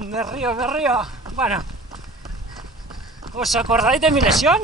Me río, me río. Bueno, ¿os acordáis de mi lesión?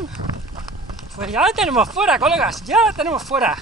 Pues ya la tenemos fuera, colegas, ya la tenemos fuera.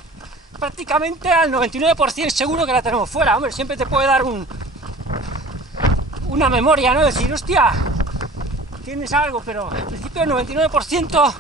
Prácticamente al 99% seguro que la tenemos fuera. Hombre, siempre te puede dar un una memoria, ¿no? Decir, hostia, tienes algo, pero al principio el 99%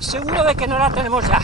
seguro de que no la tenemos ya.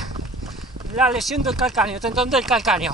La lesión del calcáneo, tendón del calcáneo.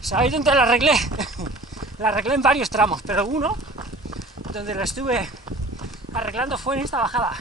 ¿Sabéis dónde la arreglé? La arreglé en varios tramos, pero uno donde la estuve arreglando fue en esta bajada.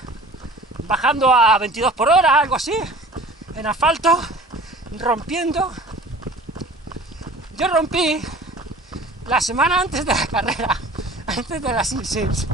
Bajando a 22 por hora, algo así, en asfalto, rompiendo. Yo rompí la semana antes de la carrera, antes de las Sims.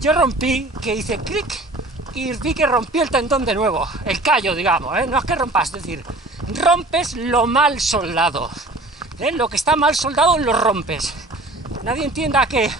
Yo rompí, que hice clic y vi que rompí el tendón de nuevo, el callo, digamos, ¿eh? no es que rompas, es decir, rompes lo mal soldado. ¿Eh? Lo que está mal soldado lo rompes. Nadie entienda que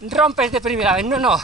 rompes de primera vez, no, no.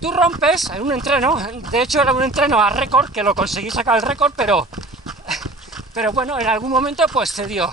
Tú rompes en un entreno, de hecho era un entreno a récord, que lo conseguí sacar el récord, pero, pero bueno, en algún momento pues se dio.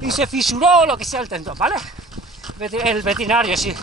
Y se fisuró lo que sea el tendón, ¿vale? El veterinario, sí.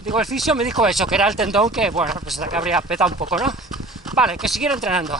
Digo, el fisio me dijo eso, que era el tendón que, bueno, pues que habría petado un poco, ¿no? Vale, que siguiera entrenando.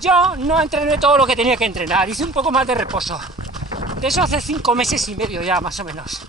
Yo no entrené todo lo que tenía que entrenar, hice un poco más de reposo. De eso hace cinco meses y medio ya, más o menos.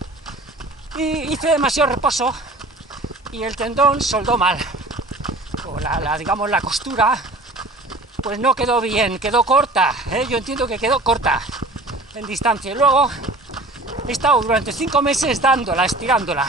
Y hice demasiado reposo y el tendón soldó mal. O la, digamos, la costura, pues no quedó bien, quedó corta. ¿eh? Yo entiendo que quedó corta en distancia. Luego he estado durante cinco meses dándola, estirándola,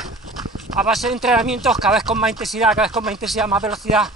a base de entrenamientos cada vez con más intensidad, cada vez con más intensidad, más velocidad,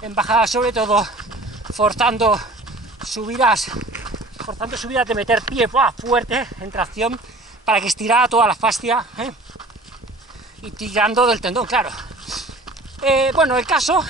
en bajada sobre todo, forzando subidas forzando subidas de meter pie fuerte en tracción para que estirara toda la fascia ¿eh? y tirando del tendón, claro. Eh, bueno, el caso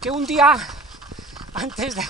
que un día antes de.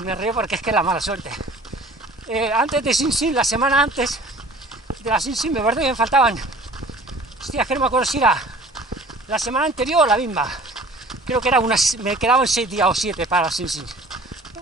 Me río porque es que la mala suerte. Eh, antes de Sin Sin, la semana antes de la Sin Sin, me parece que me faltaban. Hostia, que no me acuerdo si la semana anterior o la misma. Creo que era una. Me quedaban seis días o siete para la Sin Sin.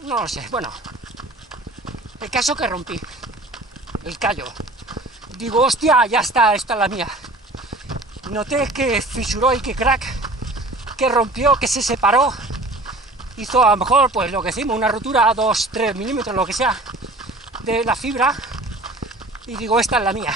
No lo sé, bueno, el caso que rompí. El callo. Digo, hostia, ya está, esta es la mía. Noté que fisuró y que crack, que rompió, que se separó. Hizo a lo mejor, pues lo que decimos, una rotura a 2, 3 milímetros, lo que sea, de la fibra. Y digo, esta es la mía.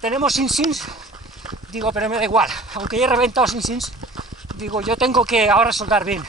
Tenemos sin sins. Digo, pero me da igual. Aunque ya he reventado sin sins, digo, yo tengo que ahora soldar bien.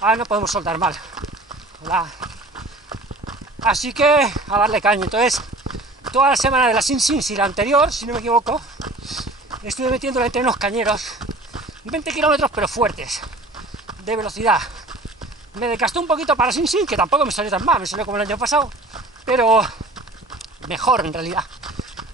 Ahora no podemos soldar mal. Hola. Así que a darle caña. Entonces, toda la semana de la Sin Sin y la anterior, si no me equivoco, estuve metiéndole entre unos cañeros, 20 kilómetros pero fuertes, de velocidad. Me desgastó un poquito para Sin Sin, que tampoco me salió tan mal, me salió como el año pasado, pero mejor en realidad,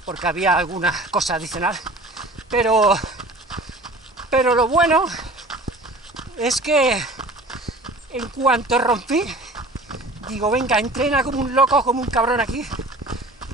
porque había alguna cosa adicional. Pero, pero lo bueno es que en cuanto rompí, digo, venga, entrena como un loco, como un cabrón aquí.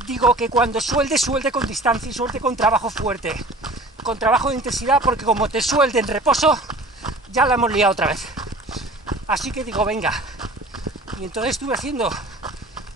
Digo que cuando suelde, suelde con distancia y suelte con trabajo fuerte, con trabajo de intensidad, porque como te suelde en reposo, ya la hemos liado otra vez. Así que digo, venga. Y entonces estuve haciendo,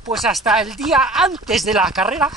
pues hasta el día antes de la carrera,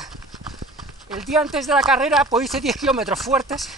el día antes de la carrera, pues hice 10 kilómetros fuertes,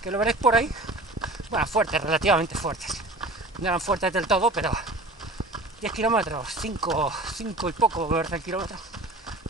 que lo veréis por ahí. Bueno, fuertes, relativamente fuertes. No eran fuertes del todo, pero 10 kilómetros, 5, 5 y poco, ¿verdad? kilómetros,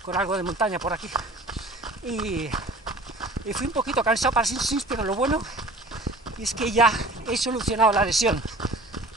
con algo de montaña por aquí. Y, fui un poquito cansado para sin pero lo bueno es que ya he solucionado la lesión.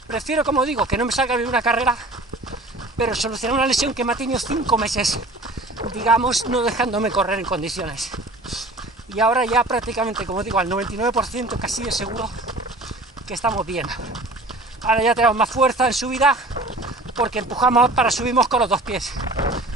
Prefiero, como digo, que no me salga bien una carrera, pero solucionar una lesión que me ha tenido 5 meses, digamos, no dejándome correr en condiciones. Y ahora ya prácticamente, como digo, al 99% casi de seguro que estamos bien. Ahora ya tenemos más fuerza en subida porque empujamos para subimos con los dos pies.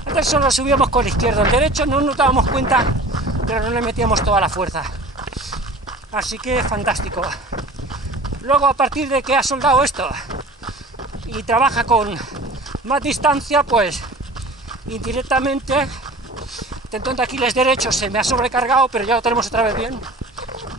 Antes solo subíamos con el izquierdo, el derecho no nos dábamos cuenta, pero no le metíamos toda la fuerza. Así que fantástico. Luego a partir de que ha soldado esto y trabaja con más distancia, pues indirectamente tendón de Aquiles derecho se me ha sobrecargado, pero ya lo tenemos otra vez bien.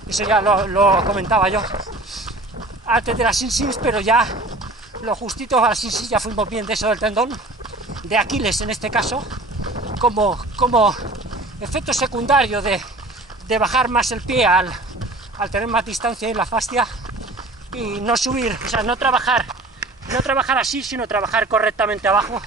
Eso ya lo, lo comentaba yo antes de las sin pero ya lo justito, así sí, ya fuimos bien de eso del tendón, de Aquiles en este caso, como, como efecto secundario de, de bajar más el pie al, al tener más distancia en la fascia y no subir, o sea, no trabajar, no trabajar así, sino trabajar correctamente abajo,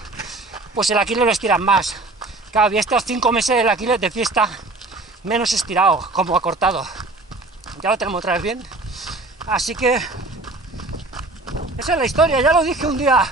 pues el Aquiles lo estiran más. Cada día estos cinco meses del Aquiles de fiesta menos estirado, como acortado. Ya lo tenemos otra vez bien. Así que esa es la historia, ya lo dije un día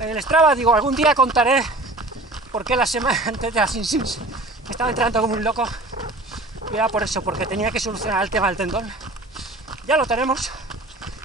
en el Strava, digo, algún día contaré por qué la semana antes de la Sin Sims estaba entrando como un loco. Y era por eso, porque tenía que solucionar el tema del tendón. Ya lo tenemos,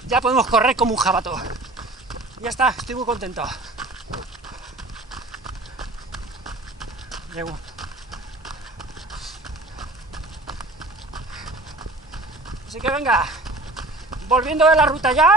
ya podemos correr como un jabato. Ya está, estoy muy contento. Llego. Así que venga, volviendo de la ruta ya,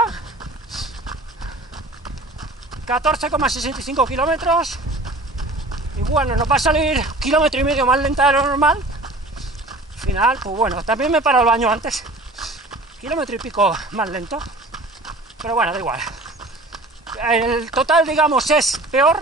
14,65 kilómetros. Y bueno, nos va a salir kilómetro y medio más lenta de lo normal. Al final, pues bueno, también me he parado el baño antes. Kilómetro y pico más lento. Pero bueno, da igual. El total, digamos, es peor.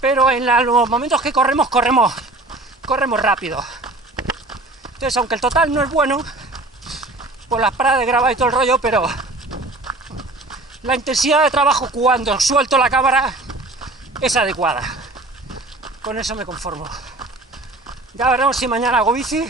Pero en los momentos que corremos, corremos, corremos rápido. Entonces, aunque el total no es bueno, por las paradas de grava y todo el rollo, pero la intensidad de trabajo cuando suelto la cámara es adecuada. Con eso me conformo. Ya veremos si mañana hago bici,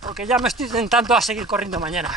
porque ya me estoy intentando a seguir corriendo mañana.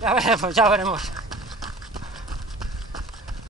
Ya veremos, ya veremos.